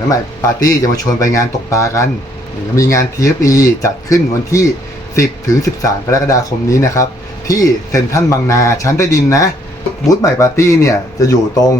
แล้วใหม่ปาร์ตี้จะมาชวนไปงานตกปลากัน มีงาน TFE จัดขึ้นวันที่ 10 ถึง 13 กรกฎาคมนี้นะครับ ที่เซ็นทรัลบางนาชั้นใต้ดินนะบูธใหม่ปาร์ตี้เนี่ยจะอยู่ตรง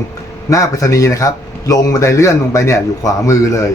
หน้าไปรษณีย์นะครับ ลงบันไดเลื่อนลงไปเนี่ยอยู่ขวามือเลย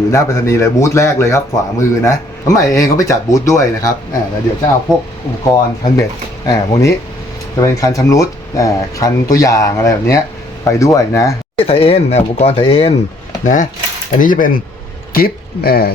อยู่หน้าไปรษณีย์เลยบูธแรกเลยครับ ขวามือนะแล้วใหม่เองก็ไปจัดบูธด้วยนะครับอ่าแล้วเดี๋ยวจะเอาพวกอุปกรณ์คันเบ็ดอ่าพวกนี้จะเป็นคันชำรุดอ่าคันตัวอย่างอะไรแบบนี้ไปด้วยนะสายเอ็นอุปกรณ์สายเอ็น นะ อันนี้จะเป็นกิฟต์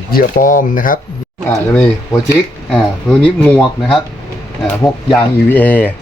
เหยื่อปลอมนะครับอ่าจะมีหัวจิกอ่าพวกนี้หมวกนะครับอ่าพวกยาง EVA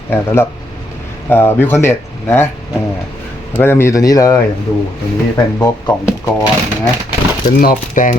อ่าสำหรับบิวคอนเด็ดนะอ่าแล้วก็จะมีตัวนี้เลยดูตัวนี้เป็นพวกกล่องอุปกรณ์นะเป็นหนอบแต่ง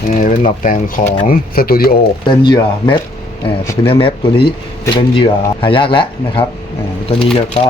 เอ่อเป็นหนอบแต่งของสตูดิโอเป็นเหยื่อเม็ดอ่าสปินเนอร์เม็ดตัวนี้จะเป็นเหยื่อหายากแล้วนะครับอ่าตัวนี้ก็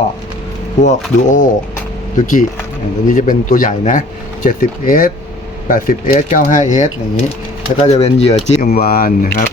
พวกดูโอดูกิ ตัวนี้จะเป็นตัวใหญ่นะ 70S 80S 95S อะไรอย่างนี้ แล้วก็จะเป็นเหยื่อจิ๊กวานนะครับ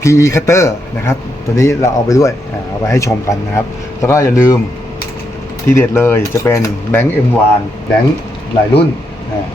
PE cutter นะครับ ตัวนี้เราเอาไปด้วย เอาไปให้ชมกันนะครับ แล้วก็อย่าลืมที่เด็ดเลยจะเป็นแบงค์ M1 แบงค์หลายรุ่น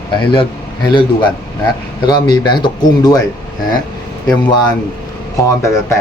ไปให้เลือกให้เลือกดูกันนะ แล้วก็มีแบงค์ตกกุ้งด้วยนะ M1 พรแต่แต่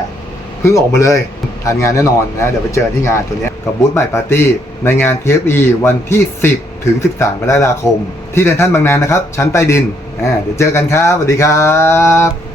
เพิ่งออกมาเลย ทานงานแน่นอนนะเดี๋ยวไปเจอที่งานตัวนี้กับบูธใหม่ปาร์ตี้ในงาน TFE วันที่ 10 ถึง 13กรกฎาคม ที่เดนท่านบางนานะครับ ชั้นใต้ดินอ่าเดี๋ยวเจอกันครับสวัสดีครับ